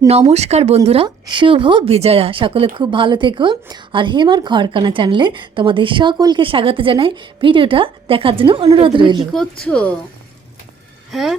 নমস্কার বন্ধুরা শুভ বিজয়া। সকলে খুব ভালো থেকো। আর হেমার ঘরকানা চ্যানেলে তোমাদের সকলকে স্বাগত জানাই। ভিডিওটা দেখার জন্য অনুরোধ রইল। কি করছ? হ্যাঁ?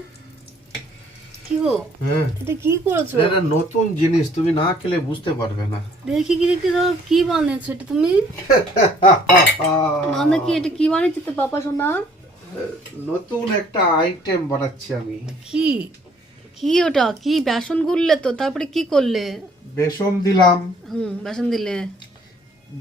কি গো? হ্যাঁ। এটা কি করেছ? এটা নতুন জিনিস তুমি না খেলে বুঝতে পারবে না। দেখি কি দেখি তো কি বানিয়েছো এটা তুমি? মানে কি? এটা কি বানিয়েছো তো পাপা শোনা নতুন একটা আইটেম বানাচ্ছি আমি। কি? কি ওটা? কি বেসন গুললে তো? তারপরে কি করলে? বেসন দিলাম। হুম বেসন দিলে।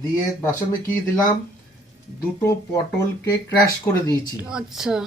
দিয়ে বেসনে কি দিলাম? দুটো পটলকে ক্র্যাশ করে দিয়েছি। আচ্ছা।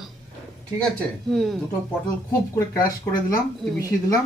ঠিক আছে? হুম। দুটো পটল খুব করে ক্র্যাশ করে দিলাম মিশিয়ে দিলাম।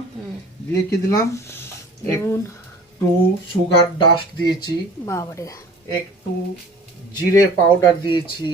দিয়ে কি দিলাম? একটু সুগার ডাস্ট দিয়েছি। বাবারে। একটু জিরে পাউডার দিয়েছি।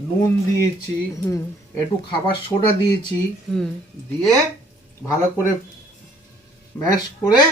নুন দিয়েছি। একটু খাবার সোডা দিয়েছি। দিয়ে ভালো করে ম্যাশ করে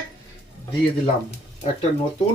দিয়ে দিলাম। একটা নতুন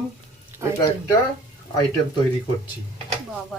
এটা একটা আইটেম তৈরি করছি।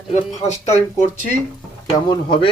এটা ফার্স্ট টাইম করছি কেমন হবে?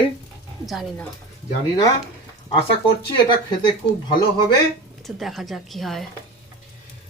জানি না। জানি না। আশা করছি এটা খেতে খুব ভালো হবে। তো দেখা যাক কি হয়।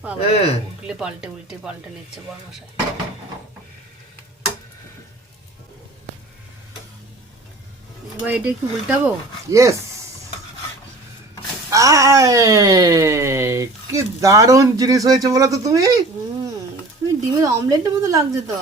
বাবা হ্যাঁ। উল্টে পাল্টে উল্টে পাল্টে নিচ্ছে বড় মশাই এবার এটা কি উল্টাবো? ইয়েস কি দারুণ জিনিস হয়েছে বলো তো তুমি। তুমি ডিমের অমলেটের মতো লাগছে তো।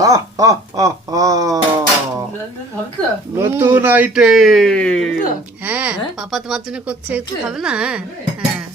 নতুন আইটেম হ্যাঁ পাপা তোমার জন্য করছে একটু খাবে না? হ্যাঁ হ্যাঁ।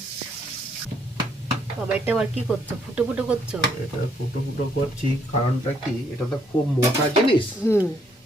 বাবা এটা আবার কি করছ? ফুটো ফুটো করছ? এটা ফুটো ফুটো করছি কারণটা কি? এটা তো খুব মোটা জিনিস।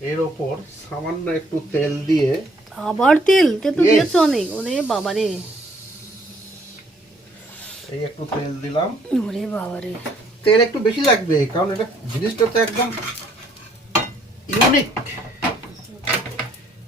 এর ওপর সামান্য একটু তেল দিয়ে আবার তেল? তেল তো. দিয়েছ অনেক। ওরে বাবা রে এই একটু তেল দিলাম। ওরে বাবা রে তেল একটু বেশি লাগবে কারণ এটা জিনিসটা তো একদম ইউনিক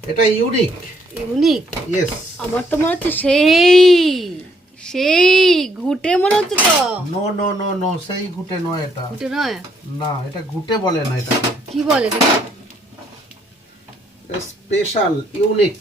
এটা ইউনিক ইউনিক ইয়েস আমার তো মনে হচ্ছে সেই সেই ঘুটে মনে হচ্ছে তো। নো নো নো নো সেই ঘুটে নয় এটা। ঘুটে নয়? না এটা ঘুটে বলে না এটা কি বলে স্পেশাল ইউনিক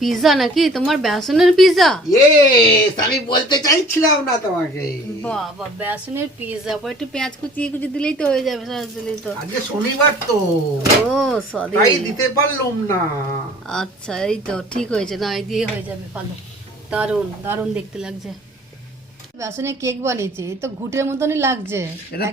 পিৎজা নাকি? তোমার বেসনের পিৎজা ইয়েস আমি বলতে চাইছিলাম না তোমাকে। বাবা বেসনের পিৎজা পর একটু পেঁয়াজ কুচিয়ে কুচি দিলেই তো হয়ে যাবে সস দিলেই তো। আজকে শনিবার তো। ও সরি। তাই দিতে পারলাম না। আচ্ছা এই তো ঠিক হয়েছে। না এই দিয়ে হয়ে যাবে ভালো দারুণ দারুণ দেখতে লাগছে। বেসনের কেক বানিয়েছে তো ঘুটের মতনই লাগছে। এটা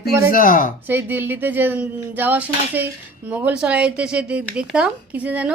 সেই দিল্লিতে যে যাওয়ার সময় সেই মোগল সরাইতে সে দেখতাম কিছু যেন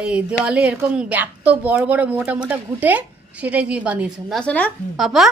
এই দেওয়ালে এরকম ব্যাপ্ত বড় বড় মোটা মোটা ঘুটে সেটাই দিয়ে বানিয়েছে। না শোনা পাপা?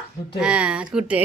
হ্যাঁ ঘুটে।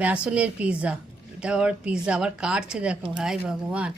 বেসনের পিৎজা এটা আবার পিৎজা আবার কাটছে দেখো হাই ভগবান।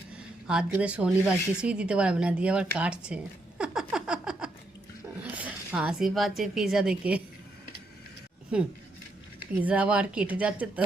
হাত গেলে শনিবার কিছুই দিতে পারবে না দিয়ে আবার কাটছে। হাসি পাচ্ছে পিৎজা দেখে। হুম। পিৎজা আবার কেটে যাচ্ছে তো।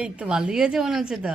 এই তো ভালোই হয়েছে মনে হচ্ছে তো।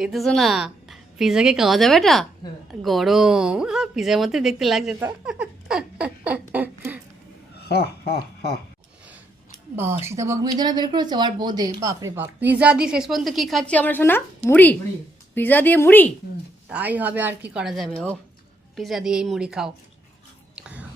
এই তো শোনা পিৎজাকে খাওয়া যাবে এটা? গরম। হ্যাঁ পিৎজার মধ্যে দেখতে লাগছে তো। বা সীতাভোগ মিজনা বের করেছে আবার বোঁদে। বাপরে বাপ। পিৎজা দিয়ে শেষ পর্যন্ত কি খাচ্ছি আমরা শোনা মুড়ি? পিৎজা দিয়ে মুড়ি? তাই হবে আর কি করা যাবে ও পিৎজা দিয়ে এই মুড়ি খাও।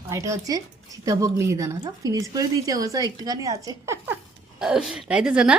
আর এটা হচ্ছে সীতাভোগ মিহিদানা। সব ফিনিশ করে দিয়েছে অবশ্য একটুখানি আছে। তাই তো না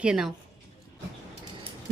খেয়ে নাও।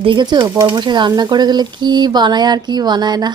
দেখেছ? বর্মশে রান্না করে গেলে কি বানায় আর কি বানায় না।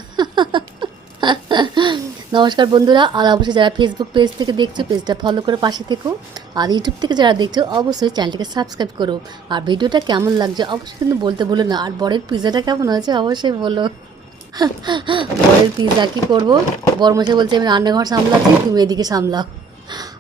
নমস্কার বন্ধুরা, আর অবশ্যই যারা ফেসবুক পেজ থেকে দেখছ পেজটা ফলো করে পাশে থেকো। আর ইউটিউব থেকে যারা দেখছ, অবশ্যই চ্যানেলটাকে সাবস্ক্রাইব করো। আর ভিডিওটা কেমন লাগছে, অবশ্যই কিন্তু বলতে ভুলো না। আর বরের পিৎজাটা কেমন হয়েছে, অবশ্যই বলো। বরের পিৎজা কি করব? বরমশে বলছে আমি রান্নাঘর সামলাচ্ছি তুমি এদিকে সামলাও।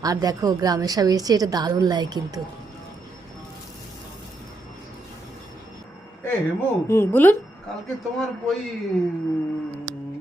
আর দেখো গ্রামের সব এসছে এটা দারুণ লাগে কিন্তু। হুম বলুন। কালকে তোমার বই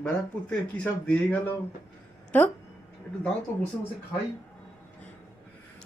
ব্যারাকপুর থেকে কি সব দিয়ে গেল? তো? একটু দাও তো বসে বসে খাই।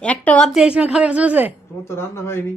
একটা এই সময় খাবে বসে বসে। তোমার তো রান্না হয়নি।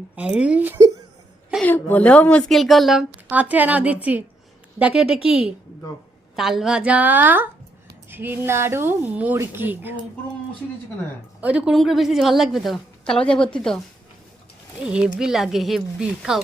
বলেও মুশকিল করলাম। আচ্ছা না দিচ্ছি। দেখো এটা কি? তাল ভাজা দিয়েছি কেন? ওই তো কুড়ুম করে বেশি ভালো লাগবে তো? তাল ভাজা ভর্তি তো। হেভি লাগে হেভি খাও।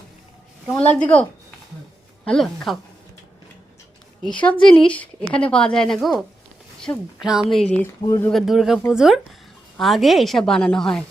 কেমন লাগছে গো? ভালো? খাও। এইসব জিনিস এখানে পাওয়া যায় না গো। সব গ্রামের পুরো দুর্গা দুর্গা পুজোর আগে এসব বানানো হয়।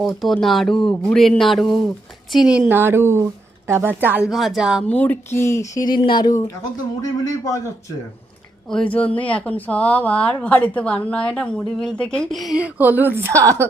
কত নাড়ু গুড়ের নাড়ু চিনির নাড়ু তারপর চাল ভাজা মুড়কি শিরির নাড়ু। এখন তো মুড়ি মিলেই পাওয়া যাচ্ছে। ওই জন্যই এখন সব আর বাড়িতে বানানো হয় না। মুড়ি মিল থেকেই হলুদ চাল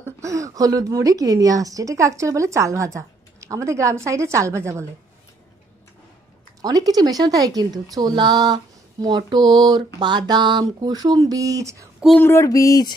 হলুদ মুড়ি কিনে নিয়ে আসছে। এটাকে অ্যাকচুয়ালি বলে চাল ভাজা? আমাদের গ্রাম সাইডে চাল ভাজা বলে। অনেক কিছু মেশানো থাকে কিন্তু। ছোলা মটর বাদাম কুসুম বীজ কুমড়োর বীজ।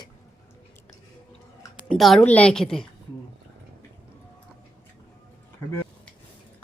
দারুণ লাগে খেতে।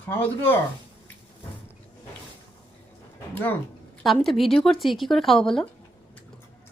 খাওয়া দুটো? আমি তো ভিডিও করছি কি করে খাওয়া বলো?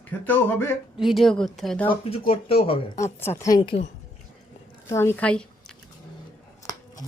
খেতেও হবে। ভিডিও করতে হয় দাও। কিছু করতেও হবে। আচ্ছা থ্যাংক ইউ তো আমি খাই।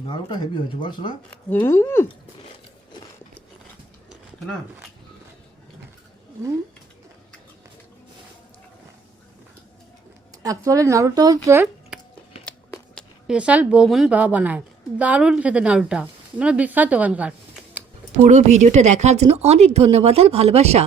নাড়ুটা হেভি হয়েছে বলছো না হুম। না অ্যাকচুয়ালি নাড়ুটা হচ্ছে স্পেশাল বৌমনি বাবা বানায়। দারুণ খেতে নাড়ুটা। মানে বিখ্যাত ওখানকার। পুরো ভিডিওটা দেখার জন্য অনেক ধন্যবাদ আর ভালোবাসা।